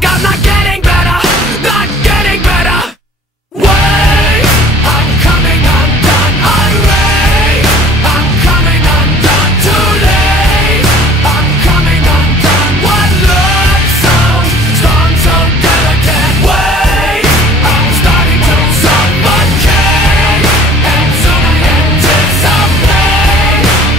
Got my